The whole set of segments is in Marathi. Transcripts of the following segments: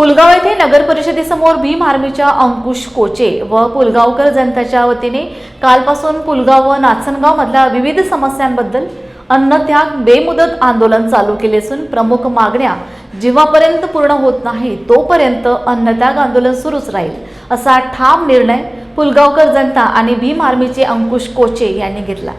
पुलगाव येथे नगर परिषदेसमोर भीम आर्मीच्या अंकुश कोचे व पुलगावकर जनताच्या वतीने कालपासून पुलगाव व नाचनगाव मधल्या विविध समस्यांबद्दल अन्नत्याग बेमुदत आंदोलन चालू केले असून प्रमुख मागण्या जेव्हापर्यंत पूर्ण होत नाही तोपर्यंत अन्नत्याग आंदोलन सुरूच राहील असा ठाम निर्णय पुलगावकर जनता आणि भीम आर्मीचे अंकुश कोचे यांनी घेतला.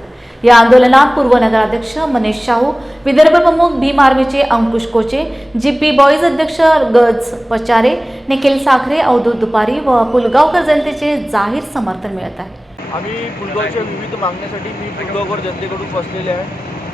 या आंदोलनात पूर्व नगराध्यक्ष मनेश शाहू विदर्भ प्रमुख भीम आर्मीचे अंकुश कोचे जी पी बॉईज अध्यक्ष गज पचारे निखिल साखरे अवधूत दुपारी व पुलगावकर जनतेचे जाहीर समर्थन मिळत आहे. आम्ही पुलगावच्या विविध मागण्यासाठी मी पुलगावकर जनतेकडून बसलेले आहे.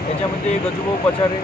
याच्यामध्ये गजूभाऊ पचारे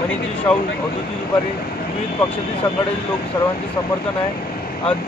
मनीजी शाहू अवधूती दुपारे विविध पक्षातील संघटनेतील लोक सर्वांचे समर्थन आहे.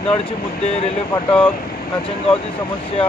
नळचे मुद्दे रेल्वे फाटक नाचनगावातील समस्या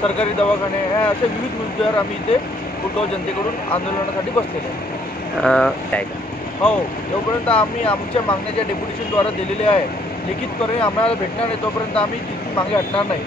सरकारी दवाखाने ह्या अशा विविध मुद्द्यावर आम्ही इथे पुलगाव जनतेकडून आंदोलनासाठी बसलेले आहे अं, काय का? हो जोपर्यंत आम्ही आमच्या मागण्या ज्या डेप्युटेशनद्वारा दिलेल्या आहे लिखितपणे आम्हाला भेटणार नाही तोपर्यंत आम्ही तिथून मागे हटणार नाही.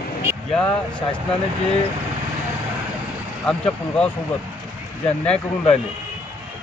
या शासनाने जे आमच्या पुलगावसोबत जे अन्याय करून राहिले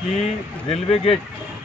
की रेल्वे गेट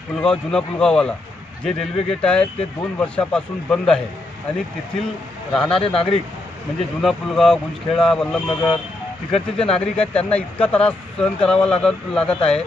पुलगाव जुना पुलगाववाला जे रेल्वे गेट आहे ते दोन वर्षापासून बंद आहे. आणि तेथील राहणारे नागरिक म्हणजे जुना पुलगाव गुंजखेडा वल्लभनगर तिकडचे जे नागरिक आहेत त्यांना इतका त्रास सहन करावा लागत लागत आहे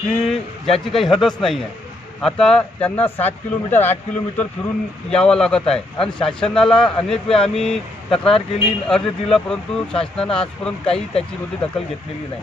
की ज्याची काही हदच नाही आहे. आता त्यांना सात किलोमीटर आठ किलोमीटर फिरून यावं लागत आहे. आणि शासनाला अनेक वेळा आम्ही तक्रार केली अर्ज दिला परंतु शासनानं आजपर्यंत काही त्याचीमध्ये दखल घेतलेली नाही.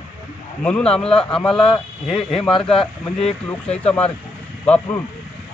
म्हणून आम्हाला आम्हाला हे हे मार्ग म्हणजे एक लोकशाहीचा मार्ग वापरून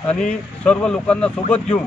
आणि सर्व लोकांना सोबत घेऊन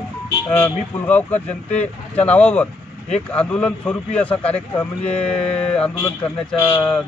मी पुलगावकर जनतेच्या नावावर एक आंदोलन स्वरूपी असा कार्य म्हणजे आंदोलन करण्याच्या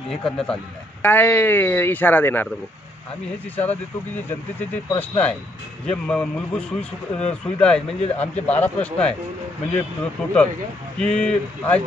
हे करण्यात आलेलं आहे. काय इशारा देणार तुम्ही? आम्ही हेच इशारा देतो की जे जनतेचे जे प्रश्न आहे जे म मूलभूत सोयी सु सुविधा आहेत म्हणजे आमचे बारा प्रश्न आहे म्हणजे टोटल की आज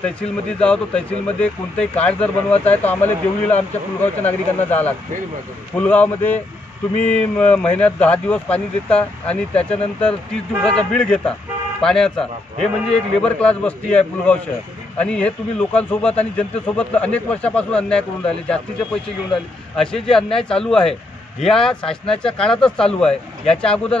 तहसीलमध्ये जावं तो तहसीलमध्ये कोणतंही कार्ड जर बनवायचं आहे तर आम्हाला देवळीला आमच्या पुलगावच्या नागरिकांना जावं लागतं. पुलगावमध्ये तुम्ही म- महिन्यात दहा दिवस पाणी देता आणि त्याच्यानंतर तीस दिवसाचा बिल घेता. पाण्याचा. हे म्हणजे एक लेबर क्लास वस्ती आहे पुलगाव शहर. आणि हे तुम्ही लोकांसोबत आणि जनतेसोबत अनेक वर्षापासून अन्याय करून राहिले जास्तीचे पैसे घेऊन राहिले. असे जे अन्याय चालू आहे या शासनाच्या काळातच चालू आहे. याच्या अगोदर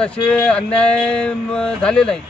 असे अन्याय झाले नाही.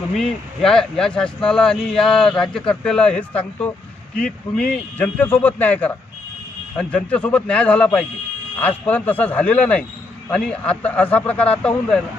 तुम्ही या या शासनाला आणि या राज्यकर्त्याला हेच सांगतो की तुम्ही जनतेसोबत न्याय करा. आणि जनतेसोबत न्याय झाला पाहिजे. आजपर्यंत तसा झालेला नाही. आणि आता असा प्रकार आता होऊन राहिला.